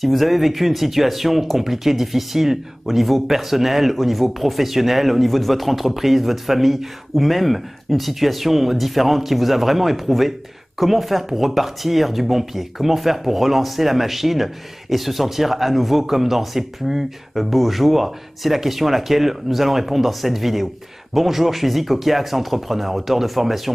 Si vous avez vécu une situation compliquée, difficile au niveau personnel, au niveau professionnel, au niveau de votre entreprise, votre famille, ou même une situation différente qui vous a vraiment éprouvé, Comment faire pour repartir du bon pied? Comment faire pour relancer la machine et se sentir à nouveau comme dans ses plus euh, beaux jours? C'est la question à laquelle nous allons répondre dans cette vidéo. Bonjour, je suis Zico Kiax, entrepreneur, auteur de formation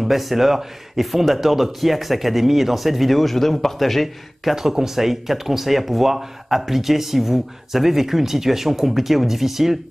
best-seller et fondateur de Kiax Academy. Et dans cette vidéo, je voudrais vous partager quatre conseils, quatre conseils à pouvoir appliquer si vous avez vécu une situation compliquée ou difficile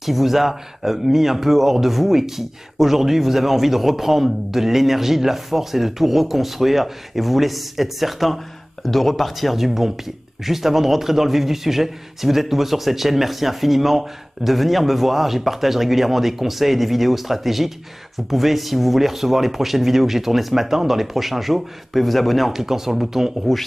qui vous a euh, mis un peu hors de vous et qui aujourd'hui vous avez envie de reprendre de l'énergie, de la force et de tout reconstruire et vous voulez être certain de repartir du bon pied. Juste avant de rentrer dans le vif du sujet, si vous êtes nouveau sur cette chaîne, merci infiniment de venir me voir. J'y partage régulièrement des conseils et des vidéos stratégiques. Vous pouvez, si vous voulez recevoir les prochaines vidéos que j'ai tournées ce matin, dans les prochains jours, vous pouvez vous abonner en cliquant sur le bouton rouge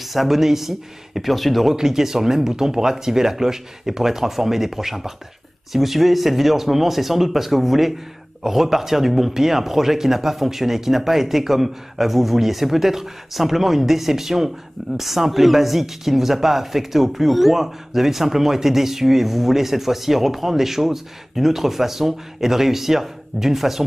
s'abonner ici et puis ensuite de recliquer sur le même bouton pour activer la cloche et pour être informé des prochains partages. Si vous suivez cette vidéo en ce moment, c'est sans doute parce que vous voulez repartir du bon pied, un projet qui n'a pas fonctionné, qui n'a pas été comme euh, vous le vouliez. C'est peut-être simplement une déception simple et basique qui ne vous a pas affecté au plus haut point. Vous avez simplement été déçu et vous voulez cette fois-ci reprendre les choses d'une autre façon et de réussir d'une façon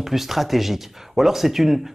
plus stratégique. Ou alors c'est une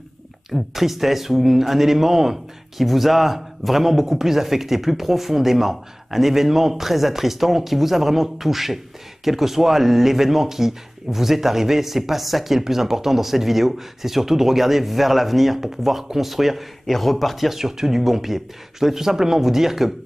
tristesse ou un élément qui vous a vraiment beaucoup plus affecté, plus profondément, un événement très attristant qui vous a vraiment touché. Quel que soit l'événement qui vous est arrivé, c'est pas ça qui est le plus important dans cette vidéo, c'est surtout de regarder vers l'avenir pour pouvoir construire et repartir surtout du bon pied. Je voudrais tout simplement vous dire que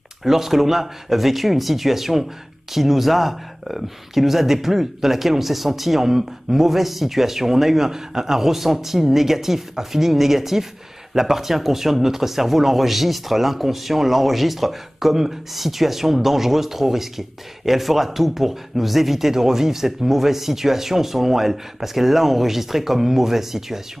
lorsque l'on a vécu une situation qui nous a euh, qui nous a déplu, dans laquelle on s'est senti en mauvaise situation, on a eu un, un ressenti négatif, un feeling négatif, la partie inconsciente de notre cerveau l'enregistre, l'inconscient l'enregistre comme situation dangereuse, trop risquée. Et elle fera tout pour nous éviter de revivre cette mauvaise situation selon elle, parce qu'elle l'a enregistrée comme mauvaise situation.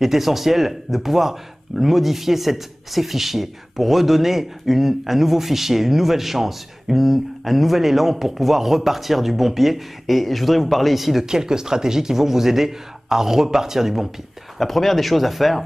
Il est essentiel de pouvoir modifier ces fichiers pour redonner un nouveau fichier, une nouvelle chance, un nouvel élan pour pouvoir repartir du bon pied. Et je voudrais vous parler ici de quelques stratégies qui vont vous aider à repartir du bon pied. La première des choses à faire,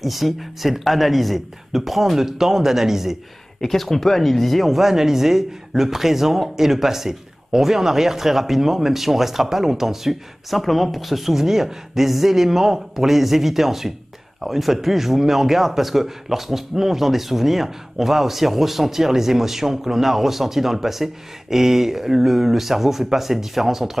ici, c'est d'analyser, de prendre le temps d'analyser. Et qu'est-ce qu'on peut analyser? On va analyser le présent et le passé. On revient en arrière très rapidement, même si on restera pas longtemps dessus, simplement pour se souvenir des éléments pour les éviter ensuite. Alors une fois de plus, je vous mets en garde parce que lorsqu'on se plonge dans des souvenirs, on va aussi ressentir les émotions que l'on a ressenties dans le passé et le, le cerveau fait pas cette différence entre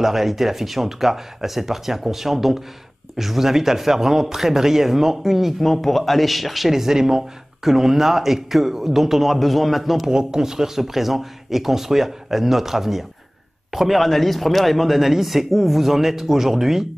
la réalité et la fiction, en tout cas cette partie inconsciente. Donc je vous invite à le faire vraiment très brièvement, uniquement pour aller chercher les éléments que l'on a et que, dont on aura besoin maintenant pour reconstruire ce présent et construire euh, notre avenir. Première analyse, premier élément d'analyse, c'est où vous en êtes aujourd'hui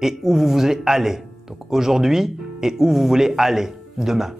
et où vous voulez aller. Donc aujourd'hui et où vous voulez aller demain.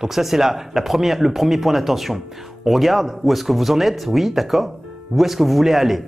Donc ça c'est la, le premier point d'attention. On regarde où est-ce que vous en êtes, oui, d'accord. Où est-ce que vous voulez aller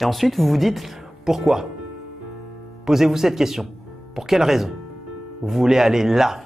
Et ensuite vous vous dites pourquoi? Posez-vous cette question. Pour quelle raison vous voulez aller là?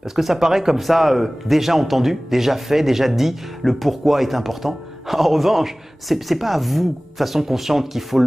Parce que ça paraît comme ça euh, déjà entendu, déjà fait, déjà dit, le pourquoi est important. En revanche, c'est n'est pas à vous, de façon consciente, qu'il faut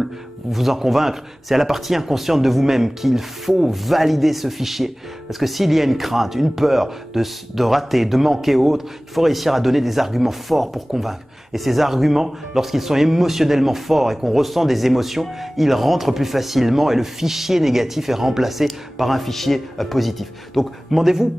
vous en convaincre. C'est à la partie inconsciente de vous-même qu'il faut valider ce fichier. Parce que s'il y a une crainte, une peur de, de rater, de manquer autre, il faut réussir à donner des arguments forts pour convaincre. Et ces arguments, lorsqu'ils sont émotionnellement forts et qu'on ressent des émotions, ils rentrent plus facilement et le fichier négatif est remplacé par un fichier euh, positif. Donc, demandez-vous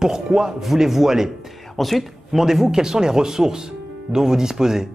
pourquoi voulez-vous aller? Ensuite, demandez-vous quelles sont les ressources dont vous disposez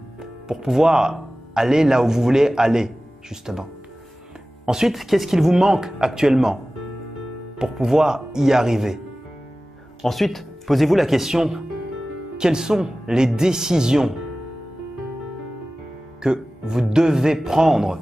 pour pouvoir aller là où vous voulez aller, justement. Ensuite, qu'est-ce qu'il vous manque actuellement pour pouvoir y arriver? Ensuite, posez-vous la question, quelles sont les décisions que vous devez prendre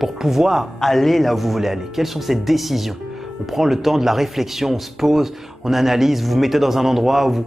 pour pouvoir aller là où vous voulez aller? Quelles sont ces décisions? On prend le temps de la réflexion, on se pose, on analyse, vous vous mettez dans un endroit où vous,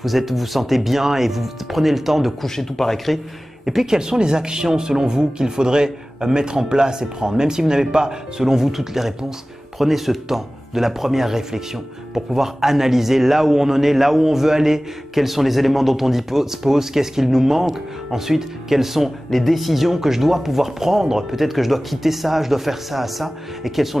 vous êtes, vous sentez bien et vous prenez le temps de coucher tout par écrit. Et puis, quelles sont les actions, selon vous, qu'il faudrait euh, mettre en place et prendre? Même si vous n'avez pas, selon vous, toutes les réponses, prenez ce temps de la première réflexion pour pouvoir analyser là où on en est, là où on veut aller, quels sont les éléments dont on dispose, qu'est-ce qu'il nous manque, ensuite quelles sont les décisions que je dois pouvoir prendre, peut-être que je dois quitter ça, je dois faire ça ça, et quelles sont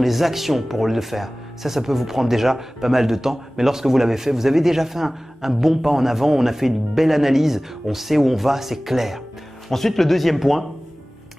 les actions pour le faire? Ça, ça peut vous prendre déjà pas mal de temps, mais lorsque vous l'avez fait, vous avez déjà fait un, bon pas en avant, on a fait une belle analyse, on sait où on va, c'est clair. Ensuite, le deuxième point,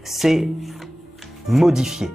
c'est modifier.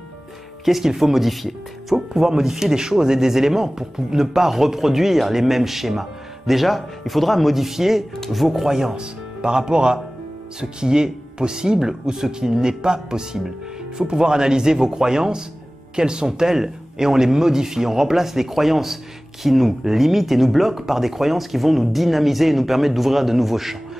Qu'est-ce qu'il faut modifier? Il faut pouvoir modifier des choses et des éléments pour ne pas reproduire les mêmes schémas. Déjà, il faudra modifier vos croyances par rapport à ce qui est possible ou ce qui n'est pas possible. Il faut pouvoir analyser vos croyances, quelles sont-elles, et on les modifie. On remplace les croyances qui nous limitent et nous bloquent par des croyances qui vont nous dynamiser et nous permettre d'ouvrir de nouveaux champs.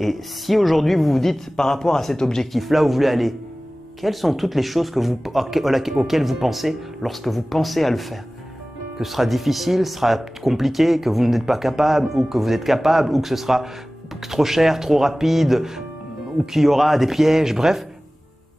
Et si aujourd'hui vous vous dites par rapport à cet objectif, là où vous voulez aller, quelles sont toutes les choses auxquelles vous pensez lorsque vous pensez à le faire? Que ce sera difficile, sera compliqué, que vous n'êtes pas capable ou que vous êtes capable ou que ce sera trop cher, trop rapide ou qu'il y aura des pièges, bref,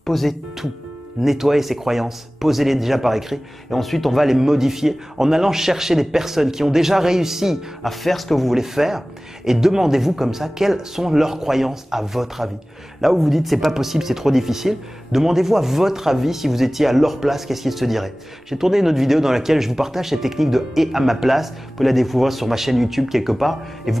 posez tout nettoyer ses croyances, posez-les déjà par écrit, et ensuite on va les modifier en allant chercher des personnes qui ont déjà réussi à faire ce que vous voulez faire, et demandez-vous comme ça quelles sont leurs croyances à votre avis. Là où vous dites c'est pas possible, c'est trop difficile, demandez-vous à votre avis si vous étiez à leur place, qu'est-ce qu'ils se diraient. J'ai tourné une autre vidéo dans laquelle je vous partage cette technique de et à ma place, vous pouvez la découvrir sur ma chaîne YouTube quelque part, et vous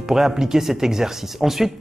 pourrez appliquer cet exercice. Ensuite,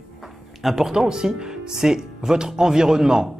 important aussi, c'est votre environnement.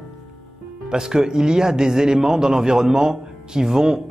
Parce qu'il y a des éléments dans l'environnement qui vont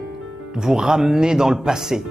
vous ramener dans le passé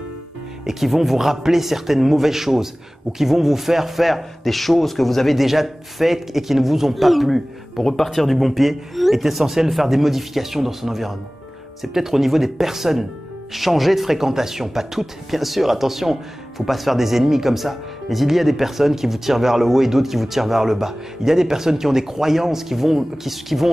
et qui vont vous rappeler certaines mauvaises choses ou qui vont vous faire faire des choses que vous avez déjà faites et qui ne vous ont pas plu. Pour repartir du bon pied, il est essentiel de faire des modifications dans son environnement. C'est peut-être au niveau des personnes changer de fréquentation, pas toutes, bien sûr, attention, faut pas se faire des ennemis comme ça, mais il y a des personnes qui vous tirent vers le haut et d'autres qui vous tirent vers le bas. Il y a des personnes qui ont des croyances qui vont, qui, vont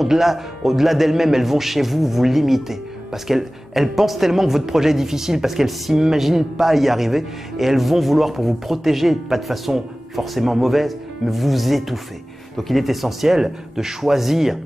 au-delà, d'elles-mêmes, elles vont chez vous vous limiter. Parce qu'elles elles pensent tellement que votre projet est difficile, parce qu'elles s'imaginent pas y arriver, et elles vont vouloir pour vous protéger, pas de façon forcément mauvaise, mais vous étouffer. Donc il est essentiel de choisir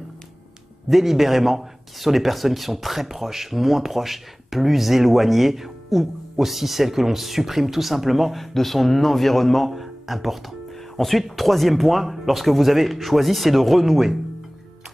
délibérément qui sont des personnes qui sont très proches, moins proches, plus éloignées ou aussi celles que l'on supprime tout simplement de son environnement important. Ensuite, troisième point, lorsque vous avez choisi, c'est de renouer.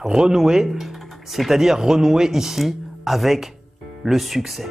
Renouer, c'est-à-dire renouer ici avec le succès.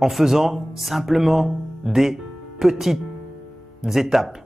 En faisant simplement des petites étapes,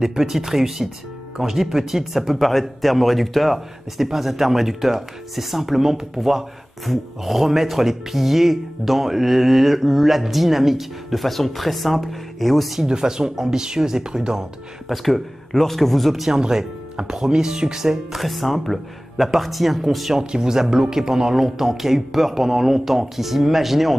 des petites réussites, quand je dis petite, ça peut paraître terme réducteur, mais ce n'est pas un terme réducteur. C'est simplement pour pouvoir vous remettre les pieds dans la dynamique de façon très simple et aussi de façon ambitieuse et prudente. Parce que lorsque vous obtiendrez un premier succès très simple, la partie inconsciente qui vous a bloqué pendant longtemps, qui a eu peur pendant longtemps, qui s'imaginait en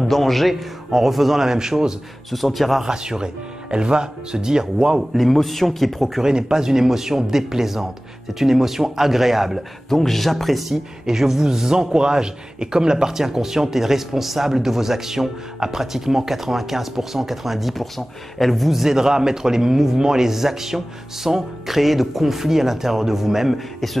danger en refaisant la même chose, se sentira rassurée elle va se dire waouh, l'émotion qui est procurée n'est pas une émotion déplaisante, c'est une émotion agréable. Donc j'apprécie et je vous encourage. Et comme la partie inconsciente est responsable de vos actions à pratiquement 95%, 90%, elle vous aidera à mettre les mouvements et les actions sans créer de conflit à l'intérieur de vous-même et ce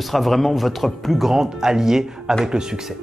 sera vraiment votre plus grand allié avec le succès.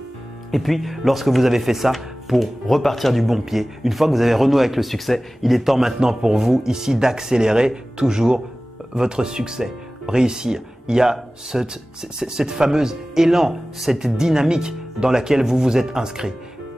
Et puis, lorsque vous avez fait ça, pour repartir du bon pied. Une fois que vous avez renoué avec le succès, il est temps maintenant pour vous ici d'accélérer toujours votre succès, réussir. Il y a cette, cette, fameuse élan, cette dynamique dans laquelle vous vous êtes inscrit.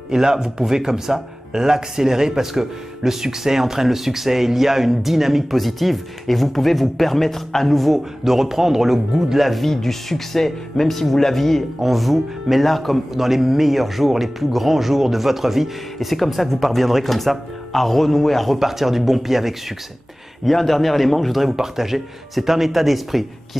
Et là, vous pouvez comme ça l'accélérer parce que le succès entraîne le succès, il y a une dynamique positive et vous pouvez vous permettre à nouveau de reprendre le goût de la vie, du succès, même si vous l'aviez en vous, mais là comme dans les meilleurs jours, les plus grands jours de votre vie. Et c'est comme ça que vous parviendrez comme ça à renouer, à repartir du bon pied avec succès. Il y a un dernier élément que je voudrais vous partager, c'est un état d'esprit qui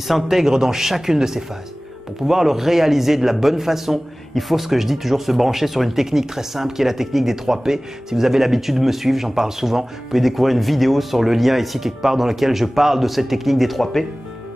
s'intègre dans chacune de ces phases. Pour pouvoir le réaliser de la bonne façon, il faut ce que je dis toujours se brancher sur une technique très simple qui est la technique des 3 P. Si vous avez l'habitude de me suivre, j'en parle souvent, vous pouvez découvrir une vidéo sur le lien ici quelque part dans lequel je parle de cette technique des 3 P.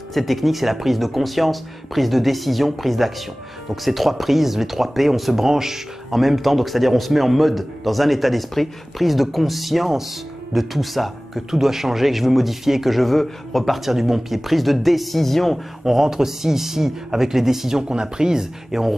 Cette technique, c'est la prise de conscience, prise de décision, prise d'action. Donc ces trois prises, les 3 P, on se branche en même temps, donc c'est-à-dire on se met en mode dans un état d'esprit, prise de conscience de tout ça, que tout doit changer, que je veux modifier, que je veux repartir du bon pied. Prise de décision, on rentre aussi ici avec les décisions qu'on a prises et on,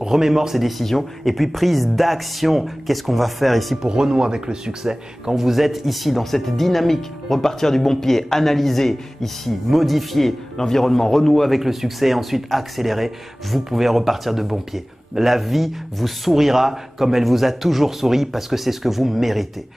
remémore ces décisions. Et puis prise d'action, qu'est-ce qu'on va faire ici pour renouer avec le succès? Quand vous êtes ici dans cette dynamique, repartir du bon pied, analyser ici, modifier l'environnement, renouer avec le succès et ensuite accélérer, vous pouvez repartir de bon pied. la vie vous sourira comme elle vous a toujours souri parce que c'est ce que vous méritez.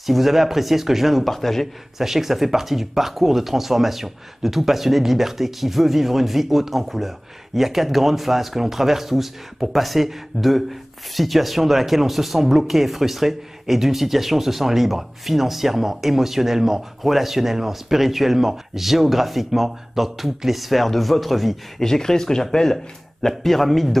Si vous avez apprécié ce que je viens de vous partager, sachez que ça fait partie du parcours de transformation de tout passionné de liberté qui veut vivre une vie haute en couleur. Il y a quatre grandes phases que l'on traverse tous pour passer de situation dans laquelle on se sent bloqué et frustré et d'une situation où on se sent libre financièrement, émotionnellement, relationnellement, spirituellement, géographiquement, dans toutes les sphères de votre vie. Et j'ai créé ce que j'appelle la pyramide de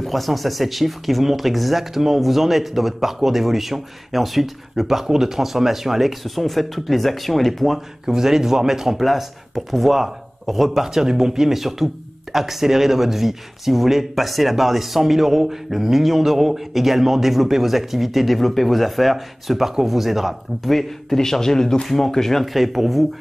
croissance à 7 chiffres qui vous montre exactement où vous en êtes dans votre parcours d'évolution. Et ensuite, le parcours de transformation Alex, ce sont en fait toutes les actions et les points que vous allez devoir mettre en place pour pouvoir repartir du bon pied, mais surtout accélérer dans votre vie. Si vous voulez passer la barre des 100 000 euros, le million d'euros, également développer vos activités, développer vos affaires, ce parcours vous aidera. Vous pouvez télécharger le document que je viens de créer pour vous.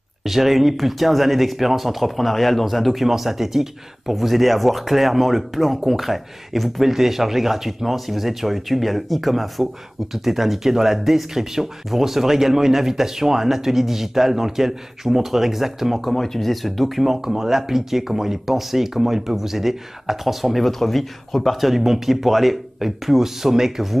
J'ai réuni plus de 15 années d'expérience entrepreneuriale dans un document synthétique pour vous aider à voir clairement le plan concret. Et vous pouvez le télécharger gratuitement si vous êtes sur YouTube. Il y a le i comme info où tout est indiqué dans la description. Vous recevrez également une invitation à un atelier digital dans lequel je vous montrerai exactement comment utiliser ce document, comment l'appliquer, comment il est pensé et comment il peut vous aider à transformer votre vie, repartir du bon pied pour aller plus au sommet que vous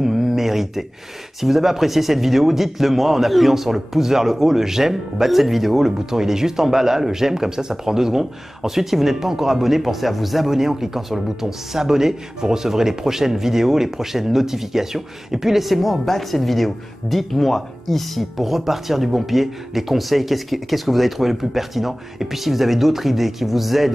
méritez. Si vous avez apprécié cette vidéo, dites-le moi en appuyant sur le pouce vers le haut, le j'aime au bas de cette vidéo, le bouton il est juste en bas là, le j'aime, comme ça, ça prend deux secondes. Ensuite, si vous n'êtes pas encore abonné, pensez à vous abonner en cliquant sur le bouton s'abonner. Vous recevrez les prochaines vidéos, les prochaines notifications. Et puis, laissez-moi en bas de cette vidéo. Dites-moi ici, pour repartir du bon pied, les conseils, qu'est-ce que, qu'est-ce que vous avez trouvé le plus pertinent? Et puis, si vous avez d'autres idées qui vous aident,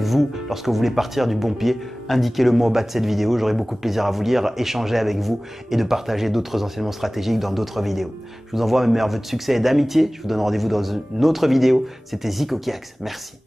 vous, lorsque vous voulez partir du bon pied, indiquez-le moi au bas de cette vidéo. J'aurai beaucoup de plaisir à vous lire, échanger avec vous et de partager d'autres enseignements stratégiques dans d'autres vidéos. Je vous envoie mes meilleurs vœux de succès et d'amitié. Je vous donne rendez-vous dans une autre vidéo. C'était Zico Kiax. Merci.